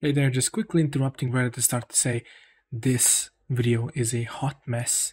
Hey there, just quickly interrupting right at the start to say this video is a hot mess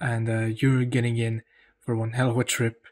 and uh, you're getting in for one hell of a trip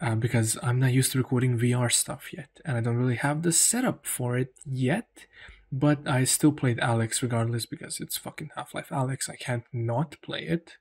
uh, because I'm not used to recording VR stuff yet and I don't really have the setup for it yet. But I still played Alyx regardless because it's fucking Half Life Alyx, I can't not play it.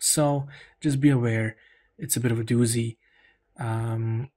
So just be aware, it's a bit of a doozy. Um,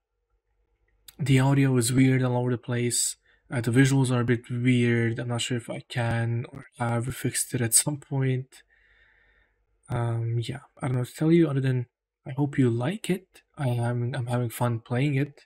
the audio is weird all over the place. Uh, the visuals are a bit weird. I'm not sure if I can or have fixed it at some point. Um, yeah, I don't know what to tell you other than I hope you like it. I am I'm having fun playing it.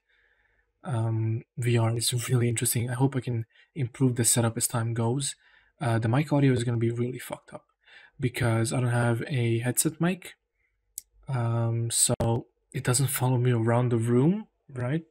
Um, VR is really interesting. I hope I can improve the setup as time goes. Uh, the mic audio is going to be really fucked up because I don't have a headset mic. Um, so it doesn't follow me around the room, right?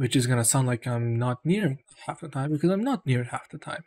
Which is going to sound like I'm not near half the time because I'm not near half the time.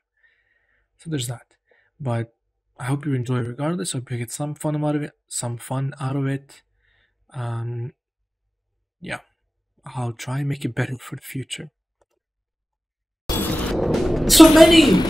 So there's that. But I hope you enjoy regardless. I hope you get some fun out of it. Some fun out of it. Um, yeah, I'll try and make it better for the future. So many.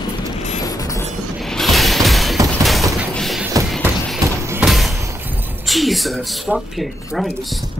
Jesus fucking Christ.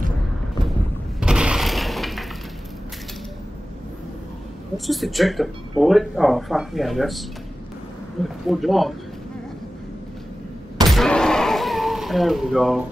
Let's just eject the bullet. Oh, fuck me, I guess. Good job. There we go.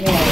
Oh,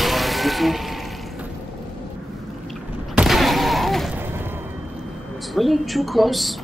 a little too close.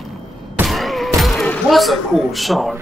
It was a cool shot.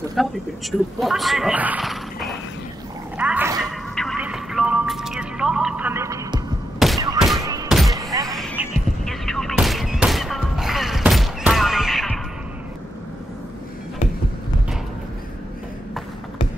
The fact you could shoot close, not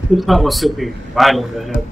Who thought was something violent ahead?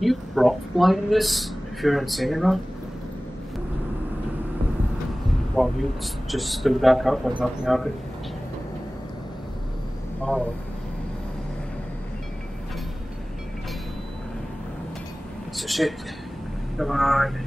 You prop this if you're insane enough? While you just stood back up like nothing happened? Oh. So shit. Come on.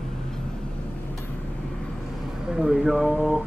There we go.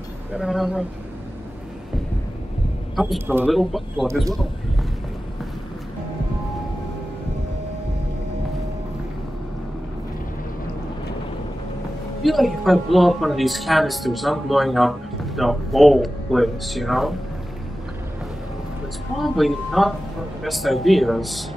Just put a little butt plug as well. I feel like if I blow up one of these canisters, I'm blowing up the whole place, you know? It's probably not one of the best ideas.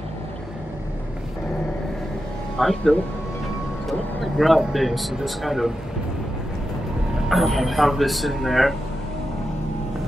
I do. So I'm gonna grab this and just kind of have this in there.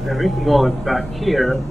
And we can go back here.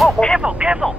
Oh, careful, careful!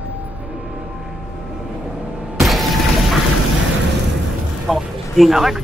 Oh, Alyx?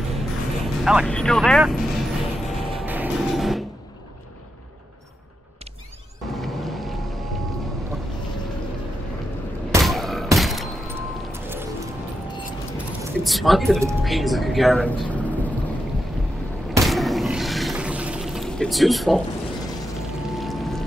Alyx, you still there? It's funny that it pays like a Garand. It's useful.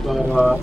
But, uh.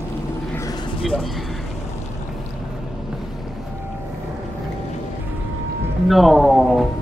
No.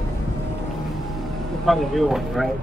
We'll find a new one, right?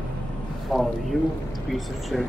Oh, you piece of shit.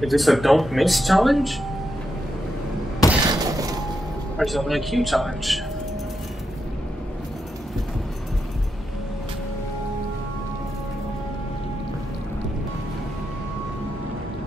Is this a don't miss challenge? Or is it like a Q challenge?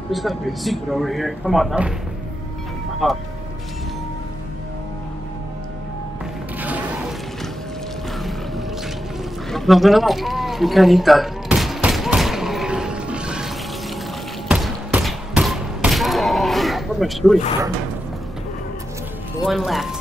There's gotta be a secret over here. Come on now. Aha. Uh-huh. No, no, no, no. You can't eat that. What am I doing? One left.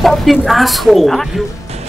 Fucking asshole! You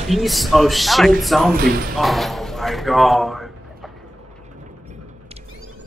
piece of shit zombie! Oh my god.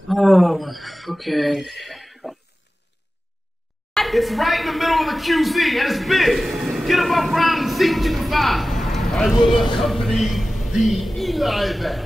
Oh, okay. It's right in the middle of the QZ and it's big. Get up around and see what you can find. I will accompany the Eli back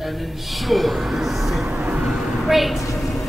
and ensure his safety. Great.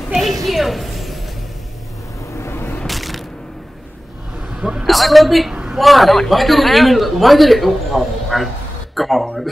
Thank you. It's a little bit. Why? Why did it even? Why did it? Oh, oh my god!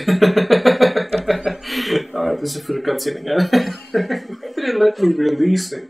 oh, this is for the cutscene again. why did it let me release it?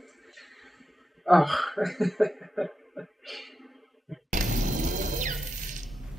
Oh.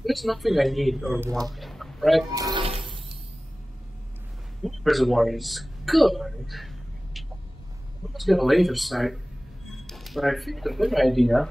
There's nothing I need or want, right? Reservoir is good. Let's get a laser sight. But I think the better idea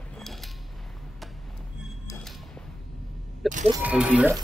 better idea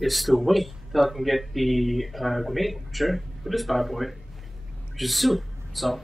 is to wait till I can get the uh, grenade launcher for this bad boy, which is soon. So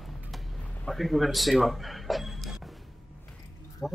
I think we're gonna save up. What?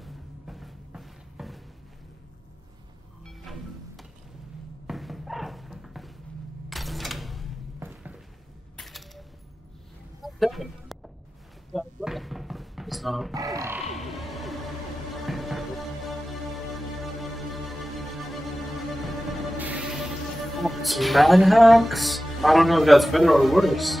Man hacks? I don't know if that's better or worse.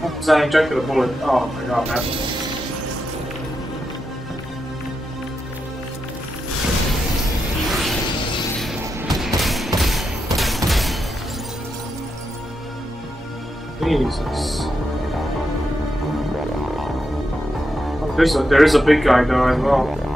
Because I injected a bullet. Oh my god, man. Jesus. There's a, there is a big guy though as well.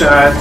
Shot.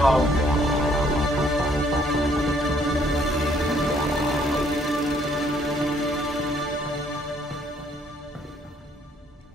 oh.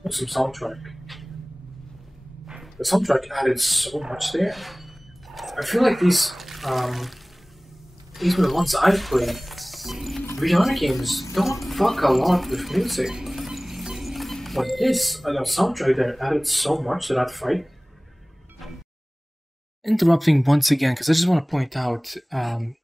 Some soundtrack. The soundtrack added so much there. I feel like these, um, these were the ones I've played. VR games don't fuck a lot with music. But this, the soundtrack there added so much to that fight. Interrupting once again, because I just want to point out um,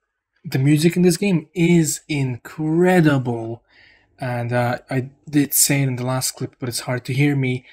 the music in this game is incredible. And uh, I did say it in the last clip, but it's hard to hear me.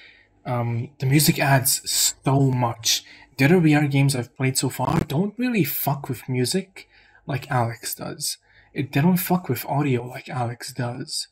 Um, the music adds so much. The other VR games I've played so far don't really fuck with music like Alyx does. It, they don't fuck with audio like Alyx does.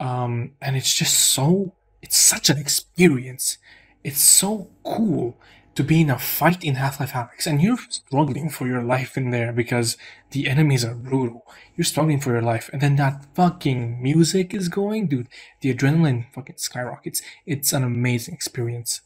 Um, and it's just so, it's such an experience. It's so cool to be in a fight in Half-Life Alyx and you're struggling for your life in there because the enemies are brutal. You're struggling for your life and then that fucking music is going, dude. The adrenaline fucking skyrockets. It's an amazing experience.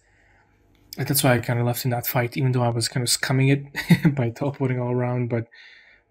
And that's why I kind of left in that fight, even though I was kind of scumming it by teleporting all around. But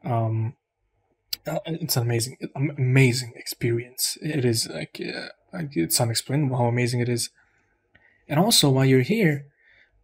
um, it's an amazing, amazing experience. It is like uh, it's unexplainable how amazing it is. And also, while you're here,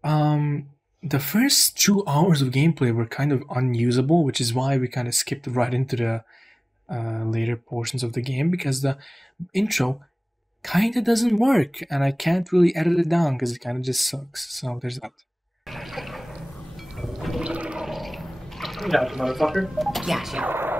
um, the first two hours of gameplay were kind of unusable, which is why we kind of skipped right into the uh, later portions of the game because the intro kind of doesn't work, and I can't really edit it down because it kind of just sucks. So there's that. Gotcha, motherfucker. Gotcha.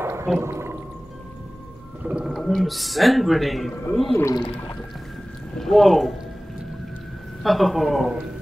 Ooh, Xen grenade. Ooh. Whoa. Oh.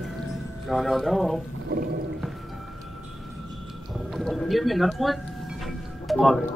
No, no, no. Give me another one? Love it.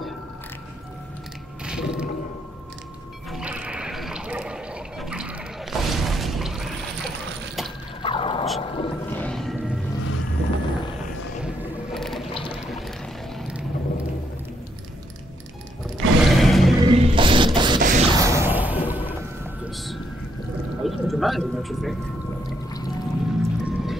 Think?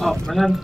Oh man.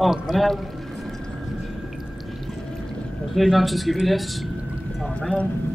Oh man. Did they not just give you this? Oh man.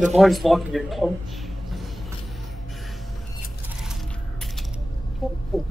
The boy's blocking it. Oh. Oh, oh.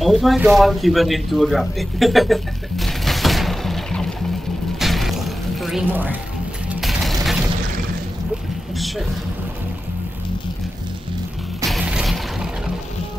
Oh my god, he went into a guy. Three more. oh shit.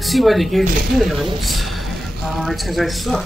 See why they gave me healing levels? Uh, it's because I suck.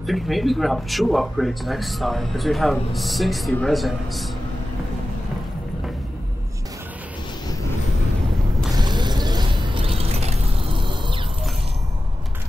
I think maybe grab two upgrades next time because we have 60 resins.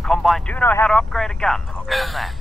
Combine do know how to upgrade a gun. I'll give them that.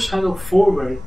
Push handle forward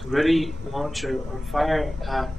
to ready launcher or fire attack.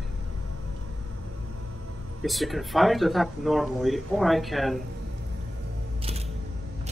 Yes, you can fire to attack normally, or I can.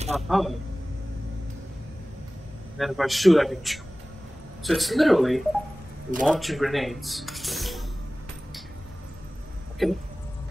Uh, oh. Then if I shoot, I can shoot. So it's literally launching grenades. Okay,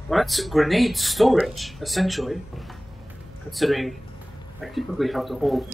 well that's grenade storage, essentially. Considering I typically have to hold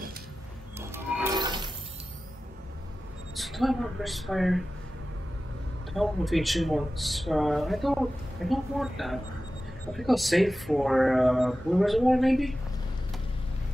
Do I with ancient ones. Uh, I don't. I don't want that. I think I'll save for uh, Blue Reservoir maybe.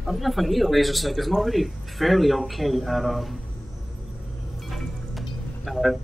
I don't know if I need a laser sight because I'm already fairly okay at um at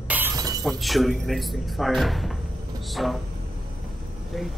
point shooting and instinct fire. So I think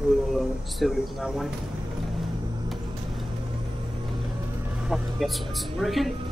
we'll uh, away from that one. Oh, guess what? It's working.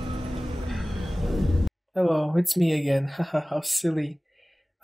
Hello, it's me again. How silly.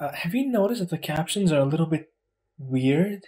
Uh, have you noticed that the captions are a little bit weird?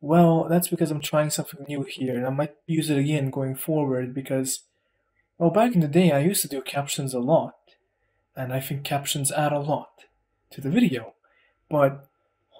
Well, that's because I'm trying something new here, and I might use it again going forward because, well, back in the day I used to do captions a lot, and I think captions add a lot to the video. But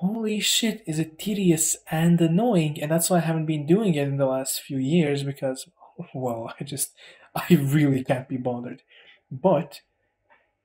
holy shit, is it tedious and annoying, and that's why I haven't been doing it in the last few years because, well, I just, I really can't be bothered. But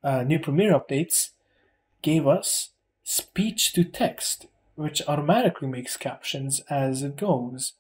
uh, new Premiere updates gave us speech to text, which automatically makes captions as it goes.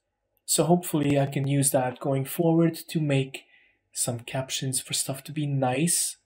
So hopefully I can use that going forward to make some captions for stuff to be nice.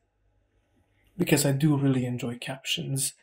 Because I do really enjoy captions.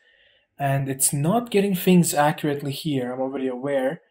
And it's not getting things accurately here, I'm already aware.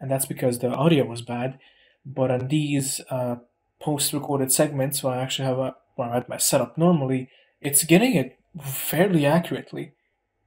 And that's because the audio was bad. But on these uh, post recorded segments, where I actually have a, where I had my setup normally, it's getting it fairly accurately.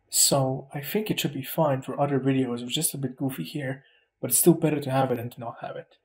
So I think it should be fine for other videos. It was just a bit goofy here, but it's still better to have it than to not have it.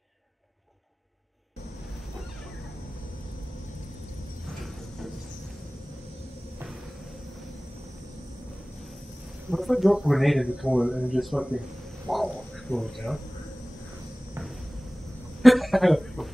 What if I drop a grenade in the toilet and just fucking explodes, you know?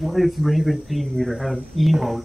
what if Raven Team Leader had an emote?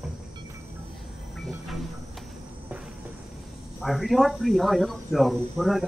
I really are pretty high up though, but I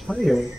fucking.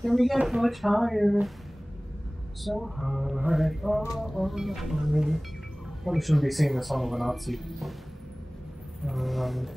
Can we get retire? So high. Oh, oh, oh. Probably shouldn't be singing the song of a Nazi. Um,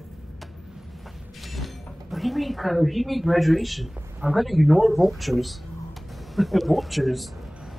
of he made graduation. I'm gonna ignore vultures, vultures,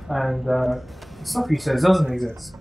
and uh, stuff he says doesn't exist.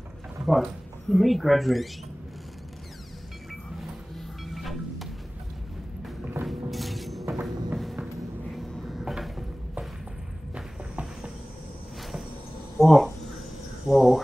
But he made graduation.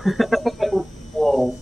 Whoa. Whoa.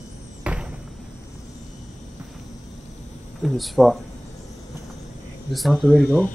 This is fuck. Is this not the way to go?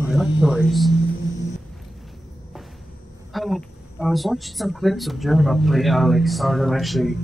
Oh, I like noise. I, I was watching some clips of Jerma play Alyx, or them actually.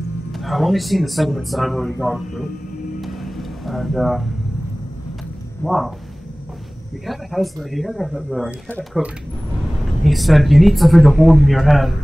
I've only seen the segments that I've already gone through. And, uh. Wow. He kinda has the. He kinda, uh, he kinda cooked. He said, you need something to hold in your hand uh,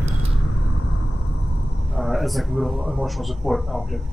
as like a little emotional support object.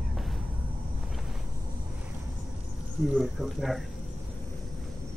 We really cooked there.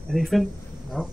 Anything? No?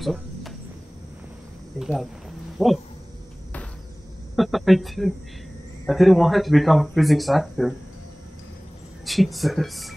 So? Hey, Dad. Whoa! I didn't. I didn't want it to become physics active. Jesus.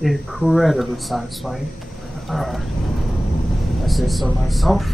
Incredibly satisfying. Uh, I say so myself.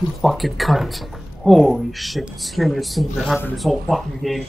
You fucking cunt. Holy shit, the scariest thing that happened this whole fucking game.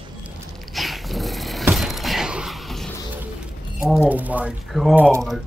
Oh my god.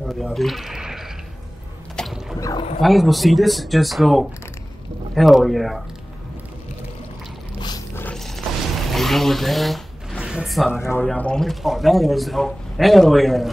Oh yeah, dude. If I will see this, just go, hell yeah. You know we're there? That's not a hell yeah moment. Oh, that is hell, hell yeah.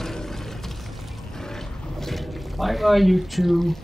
Bye bye, YouTube.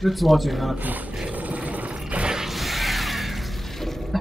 Let's watch it happen.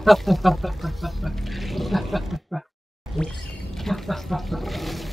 Oops.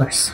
Nice.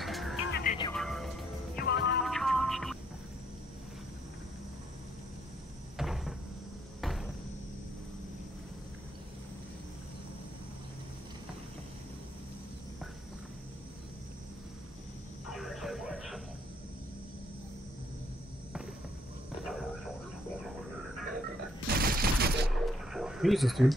Jesus, dude.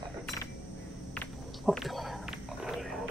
Oh.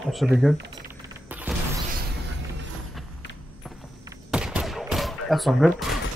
That should be good. That's not good.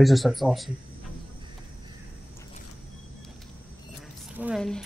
Laser sight's awesome. Last one.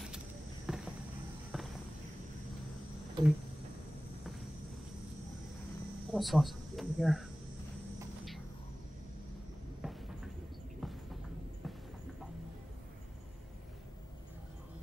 What's awesome in here?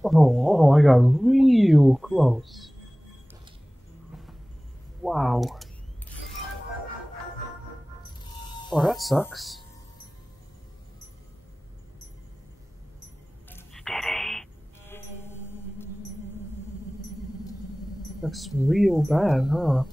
Oh, oh, I got real close. Wow. Oh, that sucks. That's real bad, huh?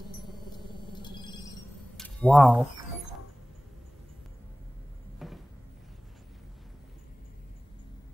Wow.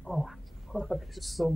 Oh, fuck, this is so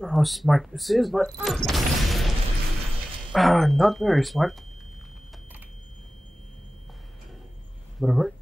know how smart this is, but uh, not very smart. Whatever. Oh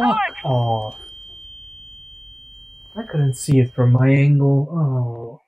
fuck off. I couldn't see it from my angle. Oh.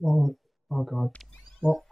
Well, oh god. Well.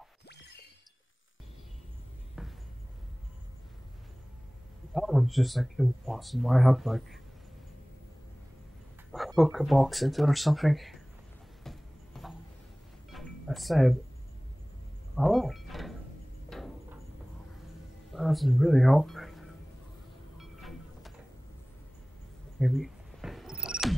That one's just like impossible. I have like hook a box into it or something. I said, oh. That doesn't really help. Maybe.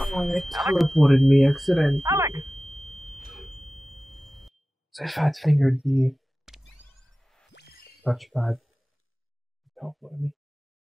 Oh, it teleported me accidentally. Alyx! So I had fingered the touchpad, it teleported me.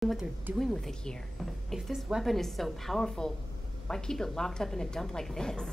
What they're doing with it here. If this weapon is so powerful, why keep it locked up in a dump like this?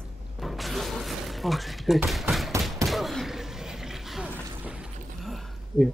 Oh shit. Ew.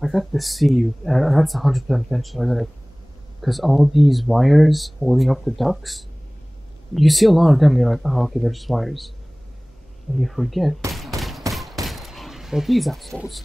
I got to see you. Uh, that's a hundred percent intentional, isn't it? Because all these wires holding up the ducks, you see a lot of them. You're like, oh, okay, they're just wires, and you forget. Well, these assholes.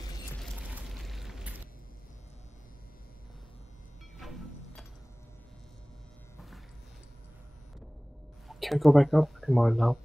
Can't go back up. Come on now.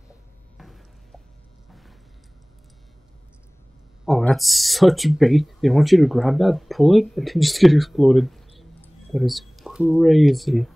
Oh, that's such bait. They want you to grab that, pull it, and then just get exploded. That is crazy.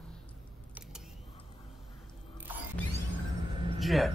Jeff.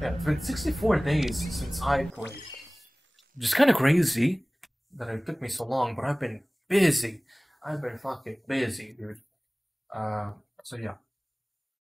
Yeah, it's been 64 days since I played. Is kind of crazy that it took me so long, but I've been busy. I've been fucking busy, dude. Uh, so yeah.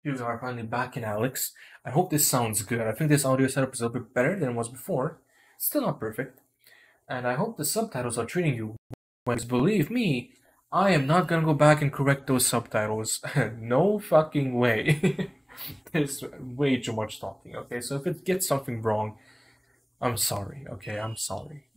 Here we are finally back in Alyx. I hope this sounds good. I think this audio setup is a little bit better than it was before. Still not perfect. And I hope the subtitles are treating you well. Believe me, I am not gonna go back and correct those subtitles. no fucking way. There's way too much talking, okay? So if it gets something wrong, I'm sorry, okay? I'm sorry.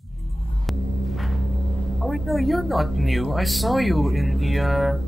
Oh wait, no, you're not new. I saw you in the, uh,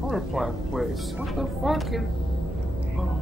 power plant place. What the fuck? Oh,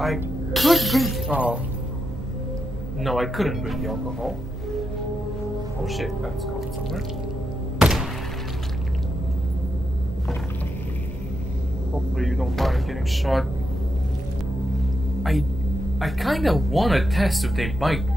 I could drink. Oh. No, I couldn't with the alcohol. Oh shit, that's gone somewhere. Hopefully you don't mind getting shot. I... I kinda wanna test if they bite me.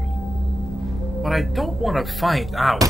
But I don't wanna find out.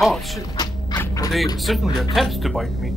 Oh shit. Well, they certainly attempt to bite me.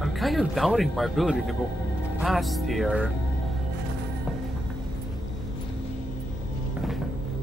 I'm kind of doubting my ability to go past here.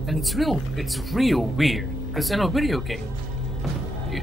And it's real, it's real weird. Because in a video game,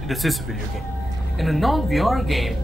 this is a video game. In a non-VR game,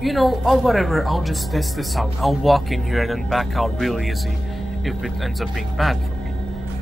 you know, oh whatever, I'll just test this out. I'll walk in here and then back out real easy if it ends up being bad for me.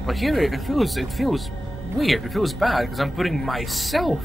But here it feels it feels weird. It feels bad because I'm putting myself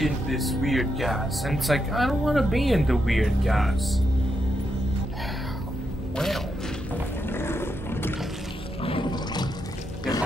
in this weird gas, and it's like I don't want to be in the weird gas.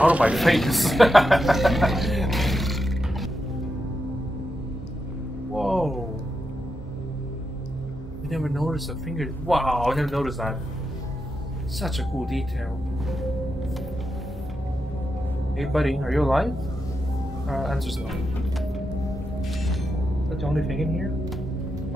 Out of my face. Whoa. I never noticed a finger. Wow, I never noticed that. Such a cool detail. Hey, buddy, are you alive? Uh, answer so. That's the only thing in here?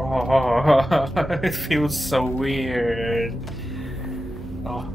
Oh, it feels so weird. Oh.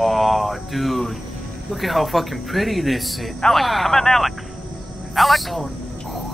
Oh, dude. Look at how fucking pretty this is. Alyx, wow. come on, Alyx. Alyx? So,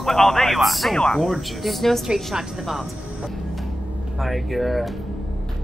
Well, oh, there you are, it's there so you are. gorgeous. There's no straight shot to the vault. Tiger.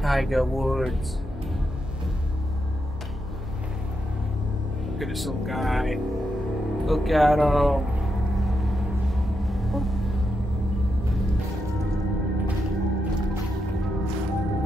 Tiger Woods. Look at this little guy. Look at him.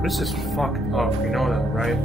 This is fucked up, you know that, right?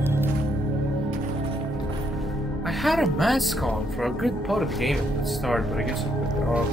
I had a mask on for a good part of the game at the start, but I guess I put it off.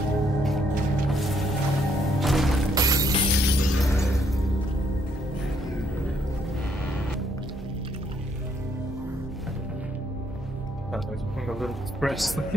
I was a little depressed.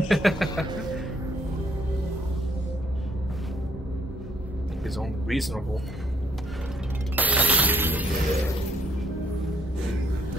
It's only reasonable.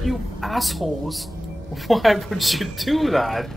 You assholes! Why would you do that?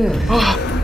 Oh,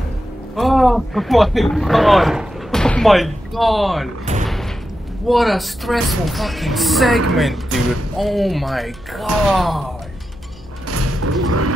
oh my god! Oh my god! What a stressful fucking segment, dude! Oh my god!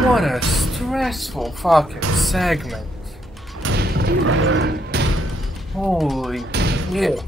What a stressful fucking segment! Holy shit!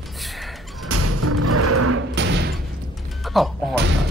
Come on,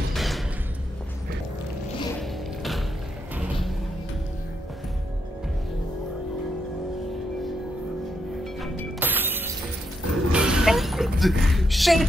Shit!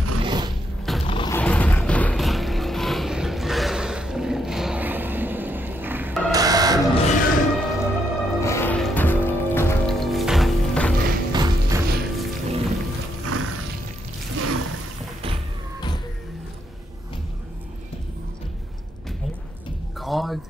God.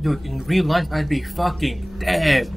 Dude, in real life, I'd be fucking dead.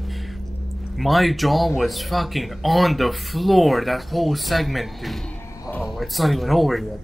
My jaw was fucking on the floor that whole segment, dude. Oh, it's not even over yet.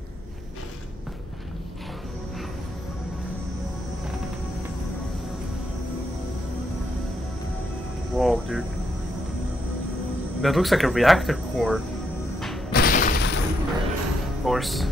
Whoa, dude. That looks like a reactor core. Of course.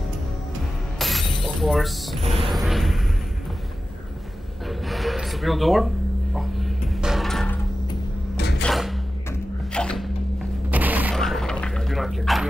Of course. It's a real door?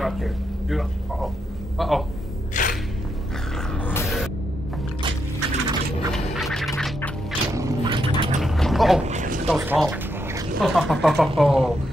do not. Do not. Uh oh. Uh oh. Oh. That was calm.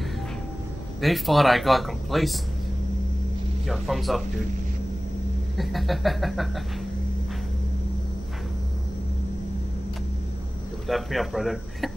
They thought I got complacent. Yo, thumbs up, dude. Dap me up, brother.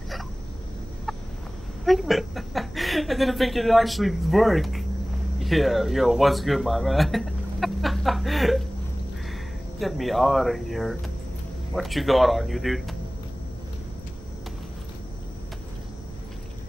I didn't think it'd actually work. Yeah, yo, what's good, my man? Get me out of here. What you got on you, dude?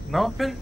Nothing?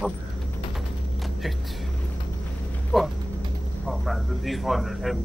Oh. Shit. Oh. oh man, these ones are heavy.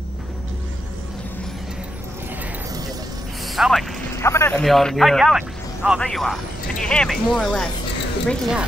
Alyx, coming in. Let me out of here. Hey, Alyx. Oh, there you are. Can you hear me? More or less. You're breaking up.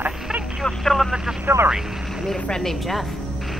I think you're still in the distillery. I made a friend named Jeff.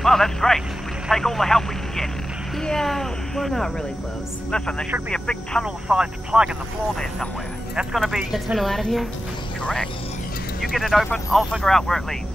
Well, that's great. We can take all the help we can get. Yeah, we're not really close. Listen, there should be a big tunnel-sized plug in the floor there somewhere. That's gonna be The tunnel out of here? correct. You get it open, I'll figure out where it leads.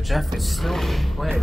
Letting you know that Jeff is still in play.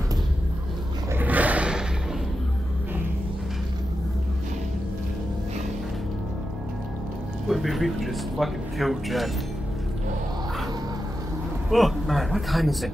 Would be we could just fucking kill Jeff. Oh man, what time is it?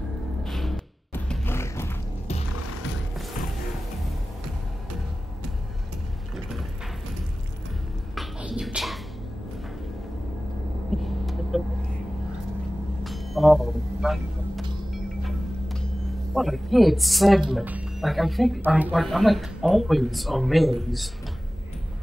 A segment. Like I think I'm like I'm like always amazed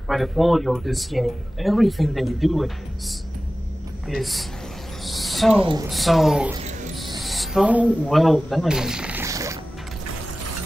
by the quality of this game. Everything they do in this is so so so well done.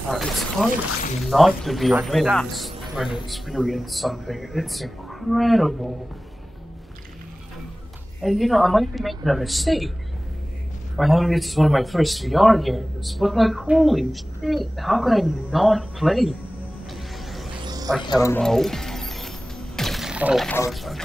Uh, it's hard not to be amazed when you experience something. It's incredible. And you know, I might be making a mistake by having this as one of my first VR games, but like, holy shit, how could I not play? Like, hello? Oh, power sorry.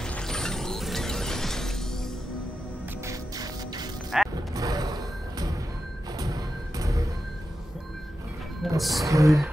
Yes, dude.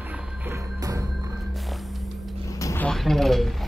Okay.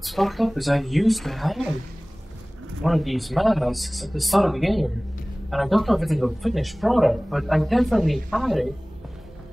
What's fucked up is I used to have one of these masks at the start of the game. And I don't know if it's a finished product, but I definitely had it.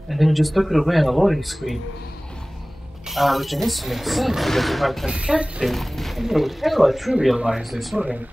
And then just took it away on a loading screen. Uh, which I guess makes sense because if I kept it, it would hella trivialize this, wouldn't it?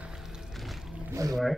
Anyway.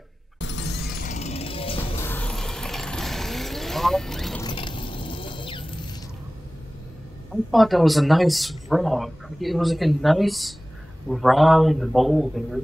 I thought that was a nice rock. It was like a nice round boulder.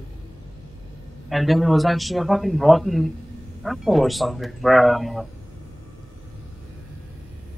And then it was actually a fucking rotten apple or something, bruh.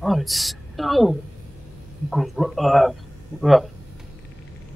Oh, it's so gr- uh, uh,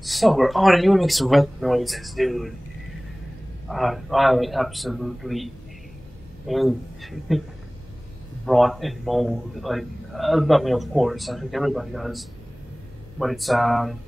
so gr- oh, and you makes wet noises, dude. Uh, I absolutely hate rot and mold. Like, uh, I mean, of course, I think everybody does, but it's um,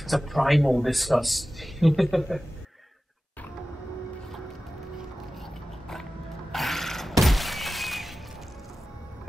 it's a primal disgust.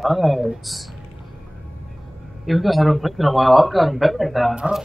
nice. Even though I haven't played in a while, I've gotten better at that, huh?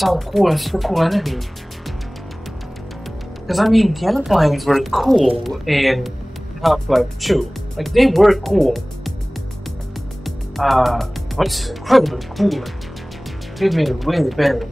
So cool. That's such a cool enemy. Because I mean, the other lines were cool in Half-Life 2. Like they were cool. Uh, what's incredibly cool. They made it way better.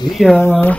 Yeah.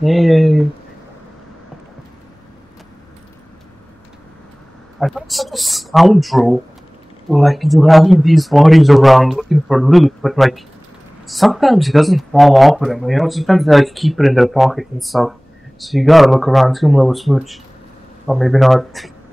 hey. I thought such a scoundrel. Like, having these bodies around looking for loot, but like, sometimes it doesn't fall off of them. You know, sometimes they like keep it in their pocket and stuff. So you gotta look around, him a smooch. Or maybe not.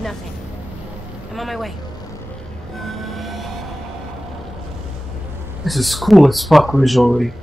Nothing. I'm on my way. this is cool as fuck visually.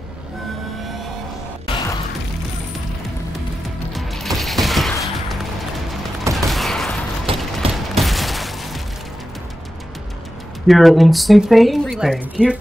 Your instinct thing? Three left. Thank you.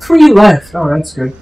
Three left. Oh, that's good.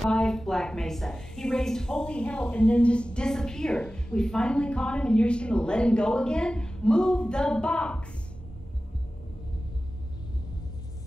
Five Black Mesa. He raised holy hell and then just disappeared. We finally caught him and you're just gonna let him go again? Move the box.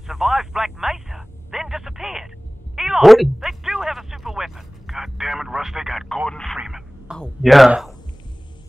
Survived Black Mesa, then disappeared. Eli, Gordon. they do have a super weapon. God damn it, Russ, they got Gordon Freeman. Oh, Yeah.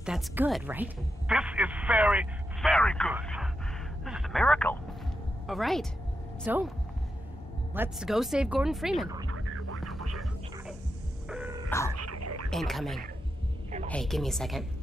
that's good, right? This is very, very good. This is a miracle. All right. So, let's go save Gordon Freeman. Oh, incoming. Hey, give me a second.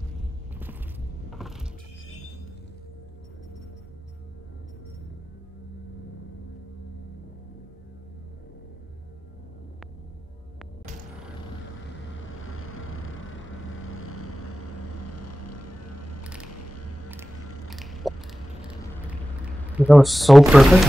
That was so perfect.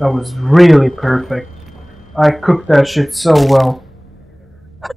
That was really perfect. I cooked that shit so well.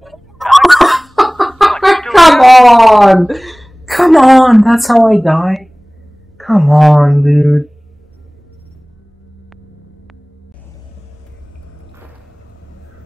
Come on! Come on! That's how I die? Come on, dude.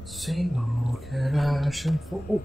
Single cash and. Oh.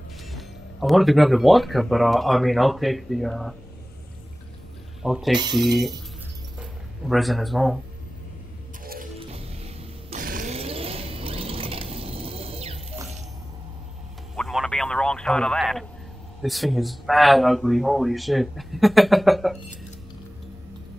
I wanted to grab the vodka, but uh, I mean, I'll take the. Uh, I'll take the resin as well. Wouldn't want to be on the wrong side of that. This thing is mad ugly. Holy shit. Where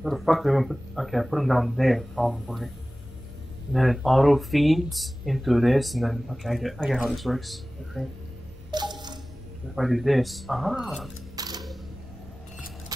the fuck do I put? Okay, I put them down there probably. And then it auto feeds into this, and then okay, I get, I get how this works. Okay. If I do this, ah.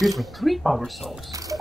Excuse me, three power cells.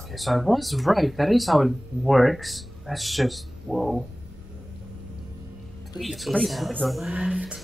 Okay, so I was right. That is how it works. That's just whoa. Three, three, three. left.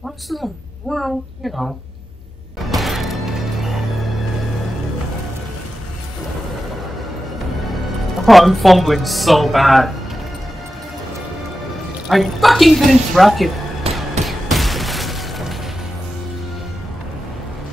What's the well, you know. Oh, I'm fumbling so bad. I fucking didn't track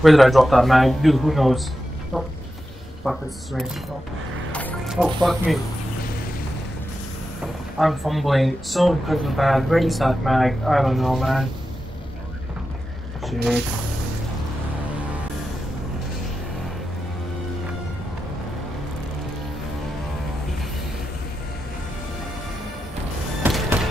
Where did I drop that mag? Dude, who knows? Oh, fuck, this is range. Oh. oh, fuck me. I'm fumbling so incredibly bad. Where is that mag? I don't know, man. Shit.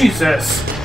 Jesus!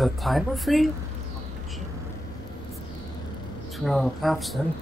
A timer thing? Twelve halves then.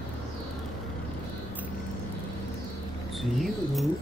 So you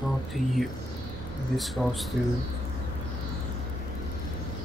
go to you. This goes to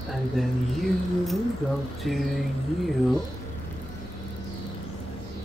and then you go to you.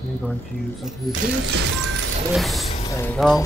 You're going to use like this, this, there you go.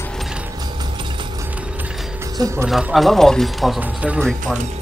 Simple enough. I love all these puzzles, they're very fun.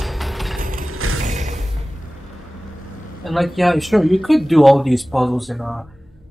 And like, yeah, sure, you could do all these puzzles in a,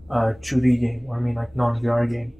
a 2D game, or I mean like non-VR game.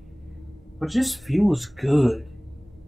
But just feels good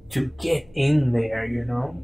to get in there, you know?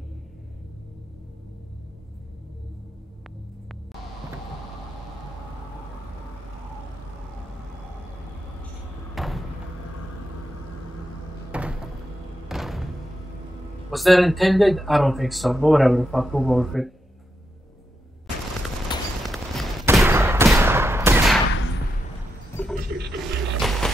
Was that intended? I don't think so, but whatever fuck, we'll go with it.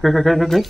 Great, great, great, great, great.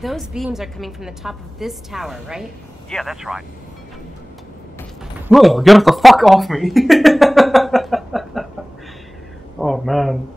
Those beams are coming from the top of this tower, right? Yeah, that's right. Whoa, get the fuck off me! oh man.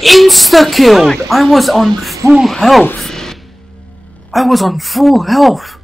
Insta killed! I was on full health! I was on full health!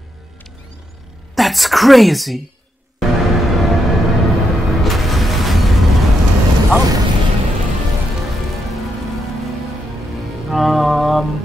That's crazy! Oh. Um.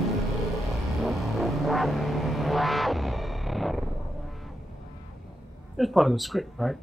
It's part of the script, right?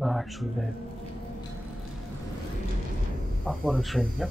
Not actually there. Uploading stream, yep.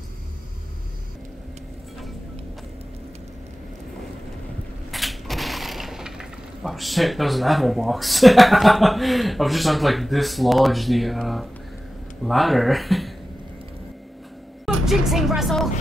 Oh shit, that was an ammo box. I was just trying to like dislodge the uh, ladder. Jinxing, Russell!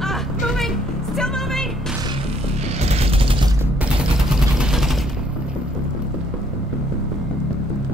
Ah, moving! Still moving!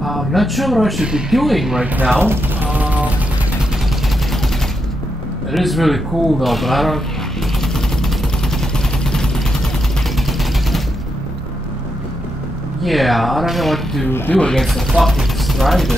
I'm not sure what I should be doing right now. Uh, it is really cool though, but I don't. Yeah, I don't know what to do against the fucking strider.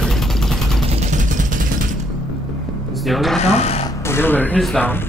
Is the elevator down? Oh, the elevator is down.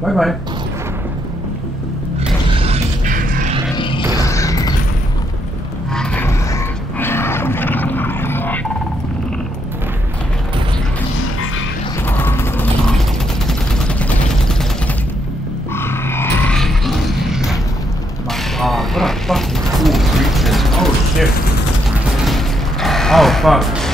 Bye bye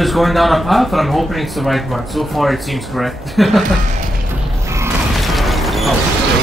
just going down a path, and I'm hoping it's the right one. So far, it seems correct. oh shit!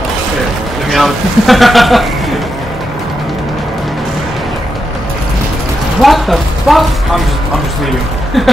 Oh shit! Let me out! what the fuck? I'm just, I'm just leaving.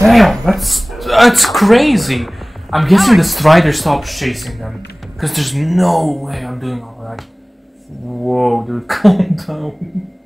Damn, that's that's crazy. I'm guessing the Strider stopped chasing them because there's no way I'm doing all that. Whoa, dude, calm down.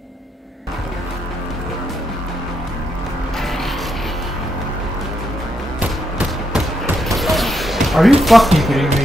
Are you fucking kidding me?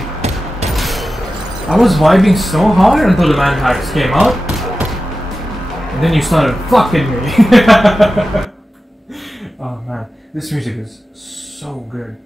I was vibing so hard until the manhacks came out. And then you started fucking me. oh man, this music is so good.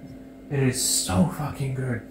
It is so fucking good.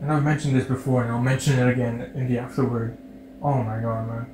And I've mentioned this before and I'll mention it again in the afterword. Oh my god, man.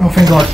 Oh, thank god.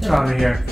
Get out of here.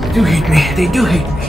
They do hate me. They do hate me.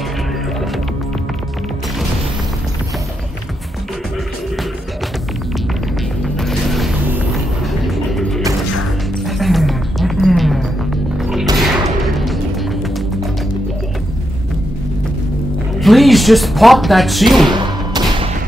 Please just pop that shield.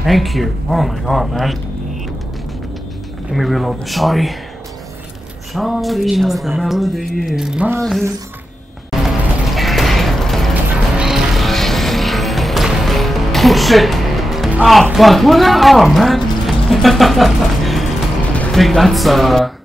Thank you. Oh my god, man. Let me reload the shotty. Shotty like a melody in my head. Oh shit! Ah fuck! What? the- Oh man! I think that's a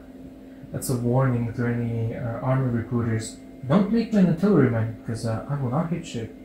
that's a warning to any uh, army recruiters. Don't make me an artilleryman because uh, I will not hit shit.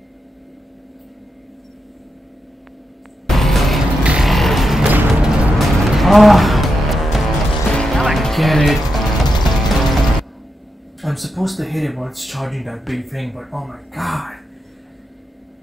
I'm supposed to hit it while it's charging that big thing, but oh my god.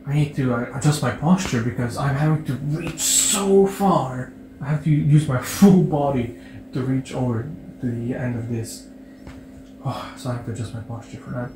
I need to uh, adjust my posture because I'm having to reach so far. I have to use my full body to reach over to the end of this. Oh, so I have to adjust my posture for that.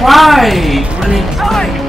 Why? Running.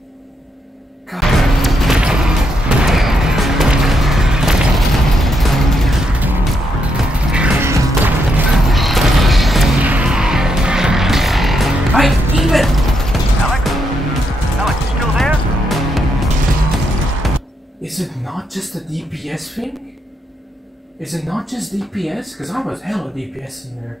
DPS? Because I was hella DPS in there.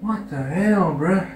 What the hell, bruh?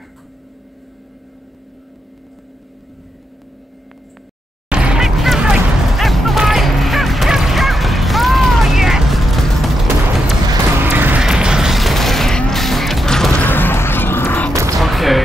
Okay.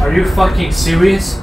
Are you fucking serious?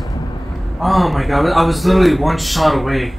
Oh my god, I was literally one shot away.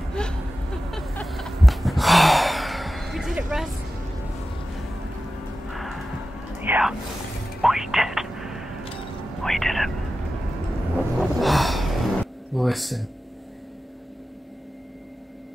Listen.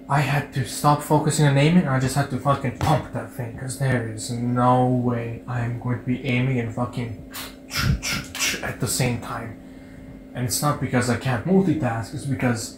I had to stop focusing on aiming, I just had to fucking pump that thing, because there is no way I'm going to be aiming and fucking at the same time. And it's not because I can't multitask, it's because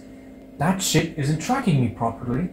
that shit isn't tracking me properly,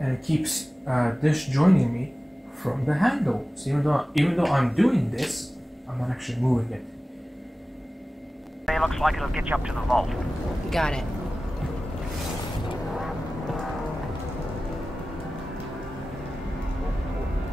and it keeps uh, disjoining me from the handle. So even though even though I'm doing this, I'm not actually moving it. It looks like it'll get you up to the vault. Got it.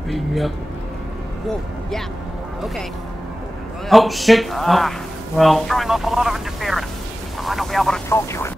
Beat me up. Whoa, yeah. Okay. Oh shit! Oh, ah. well, Throwing off a lot of interference. I might not be able to talk to you.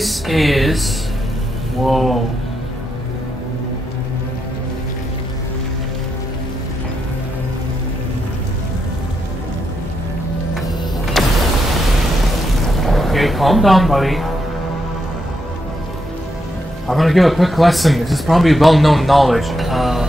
This is. Whoa. Okay, calm down, buddy. I'm gonna give a quick lesson. This is probably well-known knowledge. Um,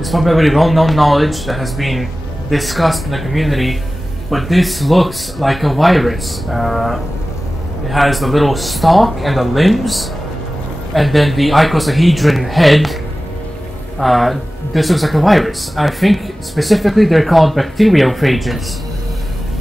it's probably very well-known knowledge that has been discussed in the community, but this looks like a virus. Uh, has the little stalk and the limbs, and then the icosahedron head. Uh, this looks like a virus. I think specifically they're called bacteriophages.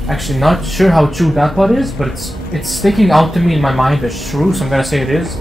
Actually, not sure how true that part is, but it's it's sticking out to me in my mind as true, so I'm gonna say it is.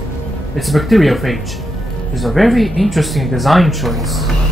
It's a bacteriophage. It's a very interesting design choice.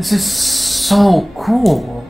This is so cool!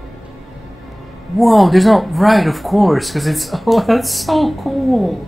Whoa, there's no right, of course, because it's. Oh, that's so cool!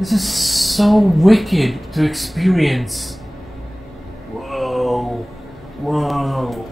This is so wicked to experience. Whoa, whoa.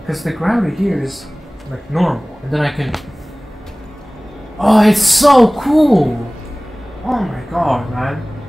Because the gravity here is like normal, and then I can. Oh, it's so cool! Oh my god, man.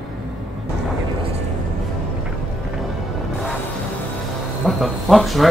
What the fuck should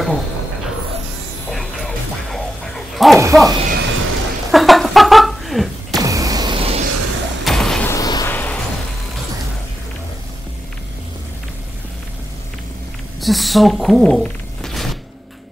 Oh, fuck! This is so cool.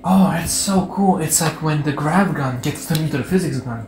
Oh, it's so cool. It's like when the grav gun gets turned into the physics gun.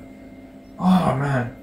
Oh man.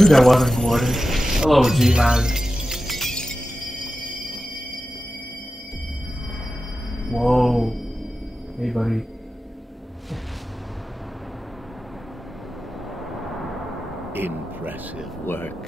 Knew that wasn't Gordon. Hello, G-Man. Whoa. Hey, buddy. Impressive work,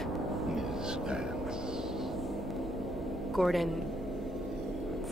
Miss Vance. Gordon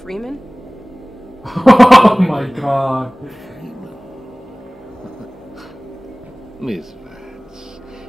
Freeman? oh my god. Miss Vance,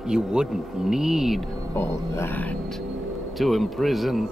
you wouldn't need all that to imprison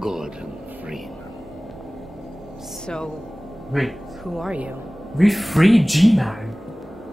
Gordon Freeman. So, Wait, who are you? we free G-Man.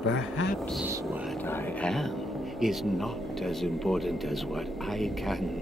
Perhaps what I am is not as important as what I can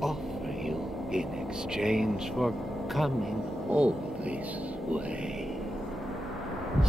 offer you in exchange for coming all this way.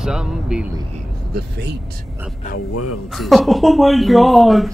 Some believe the fate of our world is Oh my god!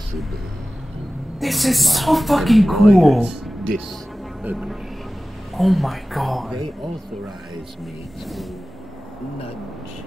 This is so fucking cool! Disagree. Oh my god. They authorize me to nudge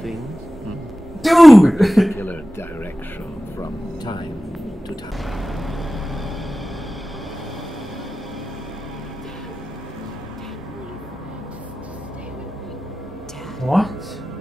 things. Hmm? Dude! Killer direction from time to time. what?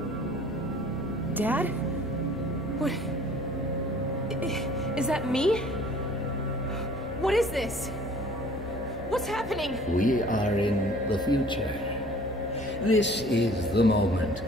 Dad? What... Is that me? What is this? What's happening? We are in the future. This is the moment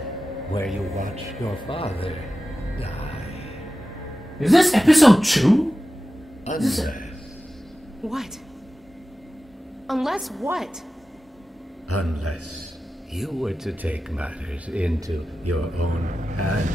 where you watch your father die. Is this episode 2? Unless What? Unless what? Unless you were to take matters into your own hands.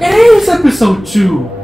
It is episode 2!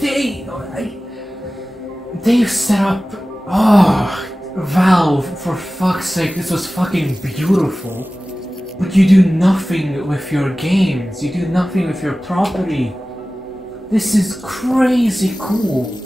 They, they set up. Oh, for fuck's sake, this was fucking beautiful. But you do nothing with your games, you do nothing with your property. This is crazy cool.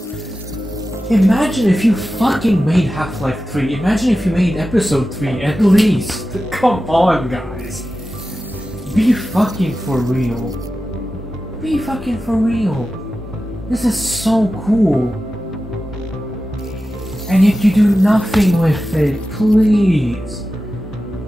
Imagine if you fucking made Half Life 3. Imagine if you made Episode 3 at least. Come on, guys. Be fucking for real. Be fucking for real. This is so cool. And yet you do nothing with it, please.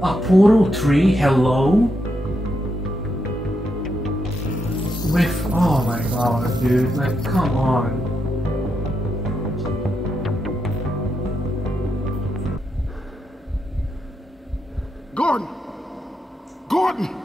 A Portal tree, hello? With, oh my god, dude, like, come on. Gordon! Gordon!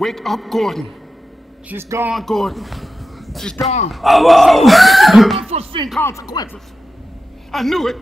Wake up, Gordon. She's gone, Gordon. She's gone. Oh, Unforeseen consequences. I knew it.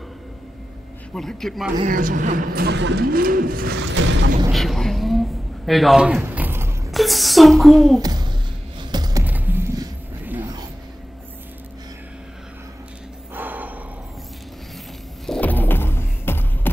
When I get my hands on him, I'm gonna, I'm gonna kill him. Hey, dog. This is so cool. Right now.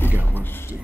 We got work to do.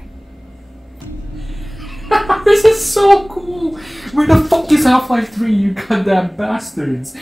this is so cool. Where the fuck is Half-Life 3, you goddamn bastards?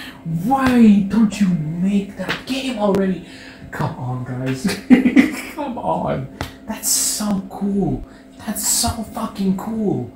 Why don't you make that game already? Come on, guys. Come on. That's so cool. That's so fucking cool.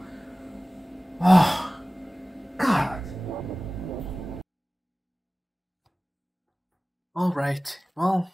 Oh, God. Alright, well,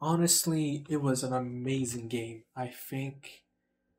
honestly, it was an amazing game. I think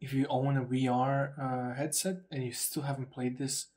if you own a VR uh, headset and you still haven't played this,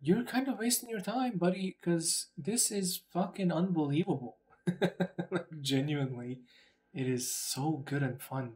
you're kind of wasting your time, buddy, because this is fucking unbelievable. genuinely, it is so good and fun.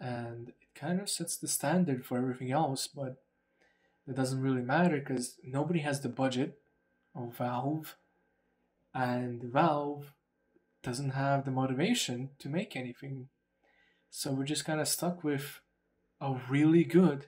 And it kind of sets the standard for everything else, but it doesn't really matter because nobody has the budget of Valve, and Valve doesn't have the motivation to make anything. So we're just kind of stuck with a really good,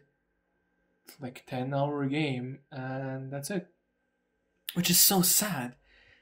like 10 hour game, and that's it. Which is so sad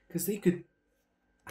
because they could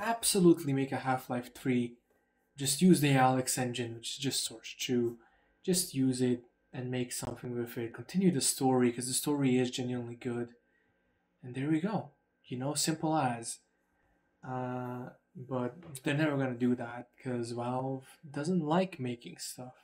absolutely make a Half Life 3. Just use the Alyx engine, which is just Source 2. Just use it and make something with it. Continue the story because the story is genuinely good. And there we go. You know, simple as. Uh, but they're never gonna do that because Valve doesn't like making stuff.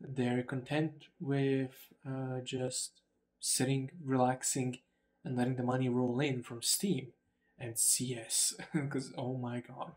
They're content with uh, just sitting, relaxing, and letting the money roll in from Steam and CS. Because oh my god.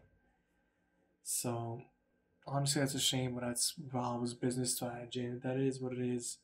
So honestly, that's a shame, but that's Valve's business strategy, and that is what it is.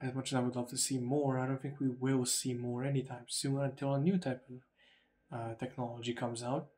As much as I would love to see more, I don't think we will see more anytime soon until a new type of uh, technology comes out.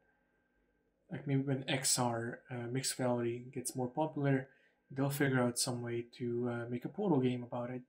like maybe when XR uh, mixed reality gets more popular, they'll figure out some way to uh, make a Portal game about it,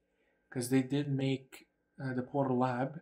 because they did make uh, the Portal Lab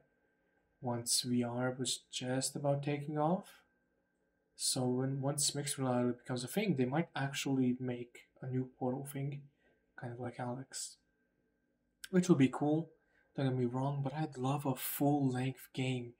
once VR was just about taking off. So when once mixed reality becomes a thing, they might actually make a new Portal thing, kind of like Alyx. which would be cool. Don't get me wrong, but I'd love a full-length game,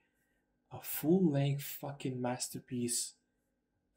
a full-length fucking masterpiece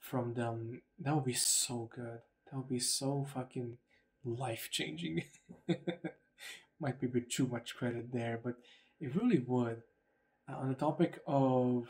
from them. That would be so good. That would be so fucking life-changing. Might be a bit too much credit there, but it really would. Uh, on the topic of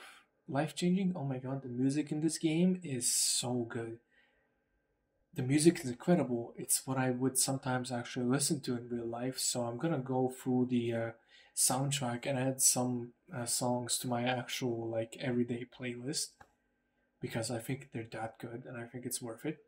life changing. Oh my god, the music in this game is so good. The music is incredible. It's what I would sometimes actually listen to in real life. So I'm gonna go through the uh, soundtrack and add some uh, songs to my actual like everyday playlist because I think they're that good and I think it's worth it.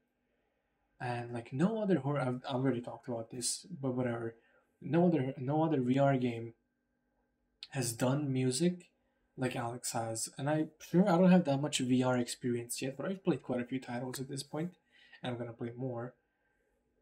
And like no other horror, I've, I've already talked about this, but whatever. No other, no other VR game has done music like Alyx has. And I sure I don't have that much VR experience yet, but I've played quite a few titles at this point, and I'm gonna play more.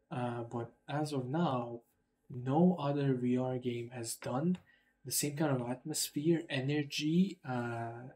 Uh, but as of now, no other VR game has done the same kind of atmosphere, energy, uh,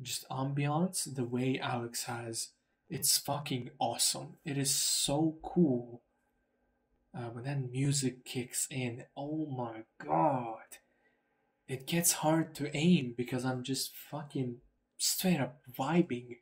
just ambiance the way Alyx has. It's fucking awesome. It is so cool. Uh, when that music kicks in, oh my god it gets hard to aim because I'm just fucking straight up vibing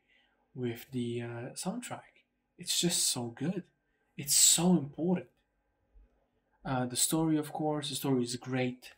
with the uh, soundtrack. It's just so good. It's so important. Uh, the story, of course, the story is great.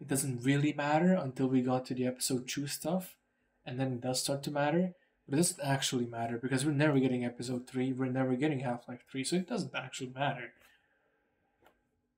It doesn't really matter until we got to the episode 2 stuff, and then it does start to matter. But it doesn't actually matter because we're never getting episode 3, we're never getting Half Life 3, so it doesn't actually matter.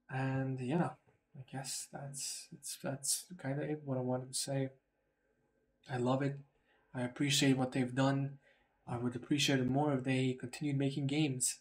And yeah, I guess that's it's that's kind of it. What I wanted to say. I love it. I appreciate what they've done. I would appreciate it more if they continued making games.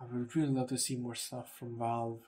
I would really love to see more stuff from Valve.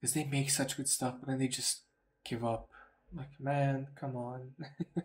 Because they make such good stuff, but then they just give up. Like, man, come on. it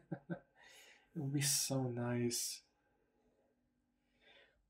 would be so nice.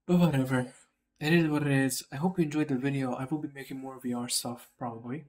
But whatever. It is what it is. I hope you enjoyed the video. I will be making more VR stuff, probably.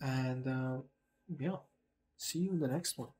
And uh, yeah, see you in the next one.